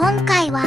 今回は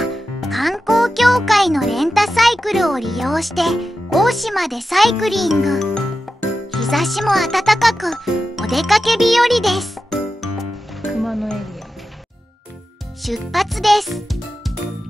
観光協会のレンタサイクルを利用して大島でサイクリング。日差しも暖かくお出かけ日和です。熊野エリ出発です。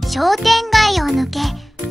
商店街を抜け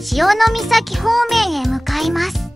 潮岬方面へ向かいます。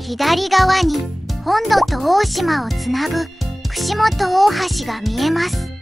左側に本土と大島をつなぐ串本大橋が見えます。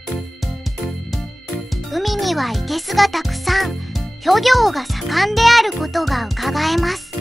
海には生けすがたくさん漁業が盛んであることがうかがえます。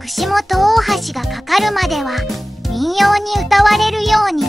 串本大橋がかかるまでは民謡に歌われるように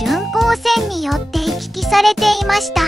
巡航線によって行き来されていました。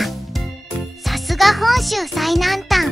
さすが本州最南端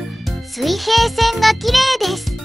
水平線が綺麗です。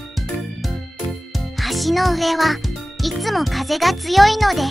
橋の上はいつも風が強いので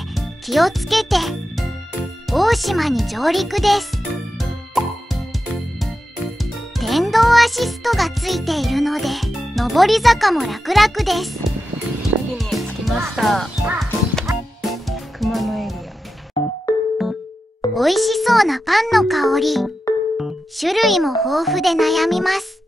気をつけて大島に上陸です。電動アシストがついているので上り坂も楽々です。ア萩に着きました。熊野エリ美味しそうなパンの香り。種類も豊富で悩みます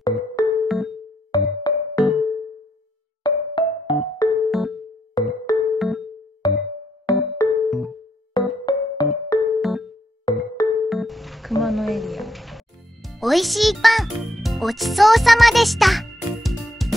美味しいパンごちそうさまでした。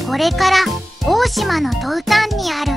これから大島の東端にある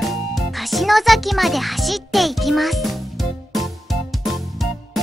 柏野崎まで走っていきます。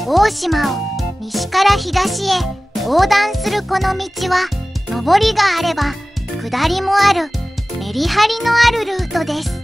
大島を西から東へ横断するこの道は上りがあれば下りもあるメリハリのあるルートです。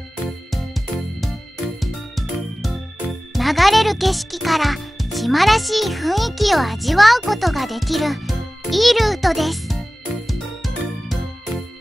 流れる景色から島らしい雰囲気を味わうことができるいいルートです。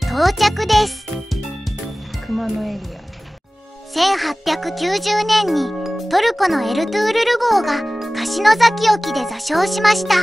到着です。ア熊野エリ1890年にトルコのエルトゥールル号が柏野崎沖で座礁しました。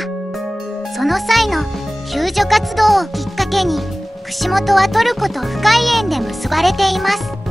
その際の救助活動をきっかけに串本はトルコと深い縁で結ばれています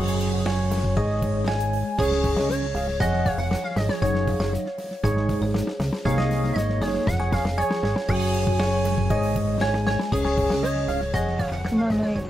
熊野エリア。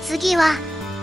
次は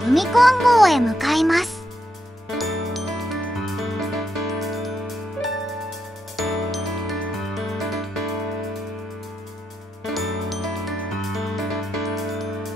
海金剛へ向かいます。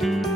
ア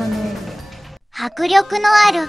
熊野エリ迫力のある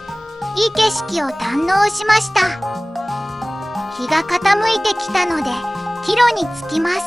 いい景色を堪能しました。日が傾いてきたので帰路に着きます。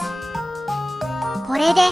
これで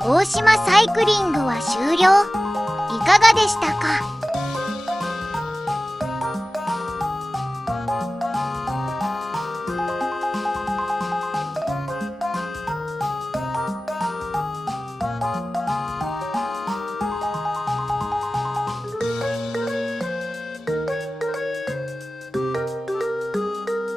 大島サイクリングは終了。いかがでしたか？